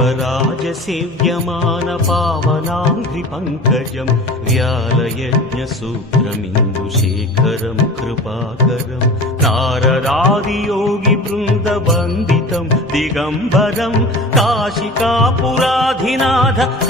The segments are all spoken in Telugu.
देवराजसेव्यमान पावनाङ्घ्रिपङ्कजं व्यालयज्ञसूत्रमिन्दुशेखरं कृपाकरं नारदादियोगिवृन्दवन्दितं दिगम्बरं काशिकापुराधिनाथ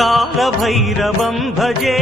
कालभैरवं भजे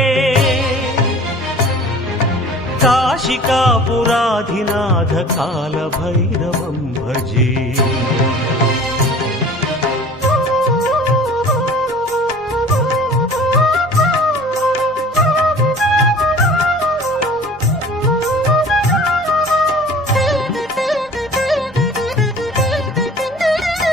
काशिकापुराधिनाथ कालभैरवं भजे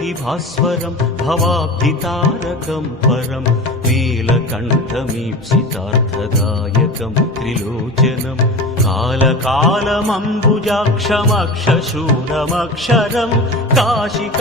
भानुकोटिभास्वरं भवाब्धितारकं परं नीलकण्ठमीप्सितार्थदायकं त्रिलोचनं कालकालमम्बुजाक्षमक्षशूरमक्षरं काशिकापुराधिनाथ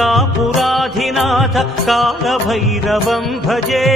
कालभैरवं भजे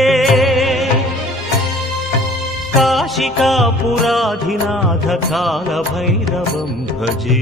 काशिकापुराधिनाथ कालभैरवं भजे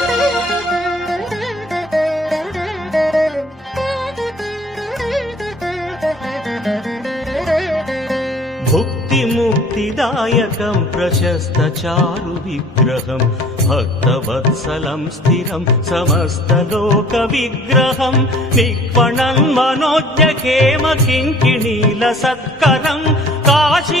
भुक्तिमुक्तिदायकं प्रशस्तचारुविग्रहं भक्तवत्सलं स्थिरं समस्तलोकविग्रहं निक्पणन् मनोज्ञकेम किङ्किणीलसत्करं काशिकापुराधिनाथ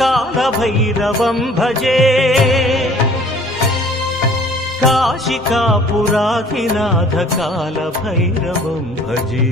कालभैरवं भजे काशिकापुराधिनाथ कालभैरवं भजे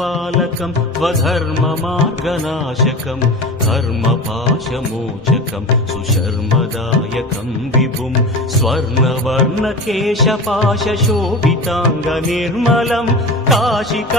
धर्मसेतुपालकं स्वधर्ममार्गनाशकं धर्मपाशमोचकं सुशर्मदायकं विभुं स्वर्णवर्णकेशपाशशोभिताङ्गनिर्मलं काशिकापुराधिनाथ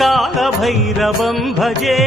कालभैरवं भजे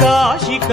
काशिकापुराधिनाथ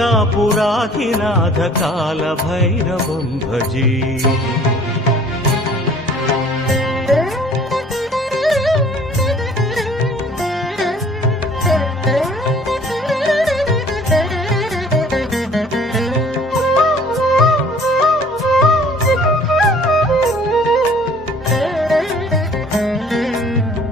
कालभैरवं भजे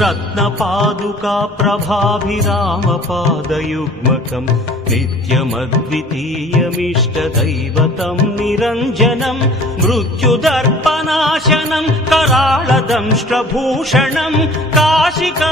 रत्नपादुका प्रभाभिरामपादयुग्मकम् नित्यमद्वितीयमिष्टदैवतम् निरञ्जनम् मृत्युदर्पनाशनम् कराळदंष्ट्रभूषणम् काशिकापुराधिनाथ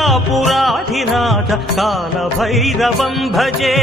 कालभैरवम् भजे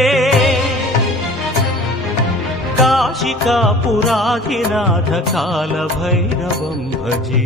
काशिकापुराधिनाथ कालभैरवम् भजे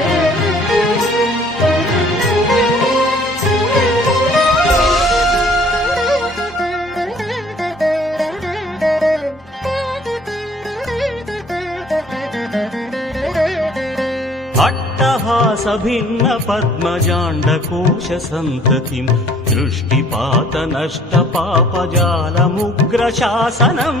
अट्टहासभिन्न पद्मजाण्डकोश सन्ततिम् दृष्टिपात नष्ट पापजालमुग्रशासनम्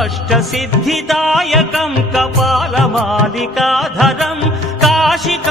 अष्टसिद्धिदायकम् कपालमालिकाधरम् काशिकापुराधिनाथ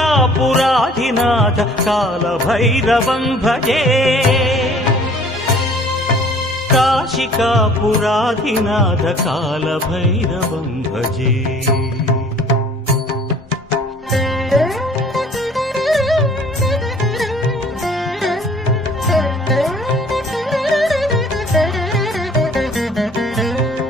कालभैरवम् भजे काशिकापुराधिनाथ कालभैरवम् भजे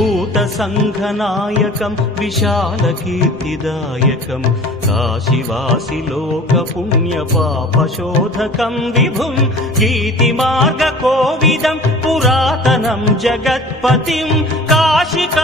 भूतसङ्घनायकम् विशालकीर्तिदायकम् काशिवासिलोकपुण्यपापशोधकम् विभुम् गीतिमार्गकोविदम् पुरातनम् जगत्पतिम् काशिकापुराधिनाथ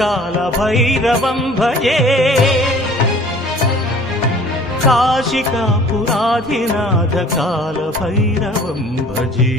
कालभैरवम् भजे काशिकापुराधिनाथ कालभैरवम् भजे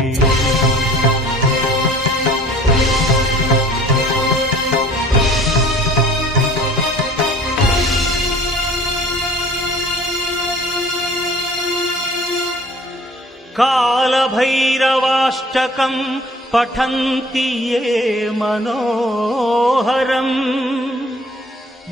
कालभैरवाष्टकम् पठन्ति ये मनोहरम्।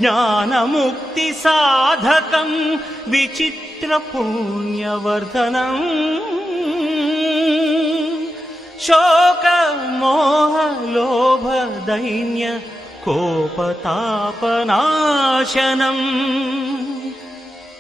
ज्ञानमुक्तिसाधकम् विचित्रपुण्यवर्धनम्। शोकमोहलोभदैन्य कोपतापनाशनम्।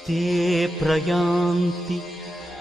ते प्रयान्ति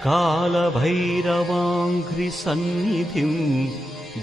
कालभैरवाङ्घ्रिसन्निधिम्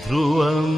ध्रुवम्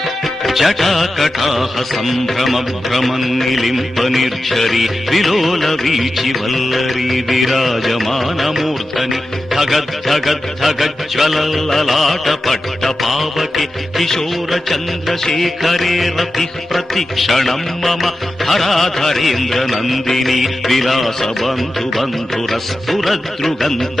జటాకటాహ సంభ్రమ భ్రమన్నిలింప నిర్ఝరి విలోల వీచి వల్లరి విరాజమానమూర్ధని ధగద్ధగద్ధగజ్వలల్లలాట పట్ట పావకి కిశోర చంద్రశేఖరే రతి ప్రతిక్షణం మమ హరాధరేంద్ర నందిని విలాస బంధు బంధురస్ఫురద్రుగంధ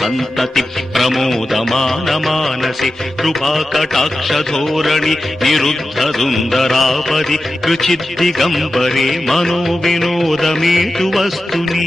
సంతతి ప్రమోదమాన మానసి కృపాకటాక్షధోరణి నిరుద్ధ సుందరాపది కృచిద్దిగంబరే మనో వినోదమేతు వస్తుని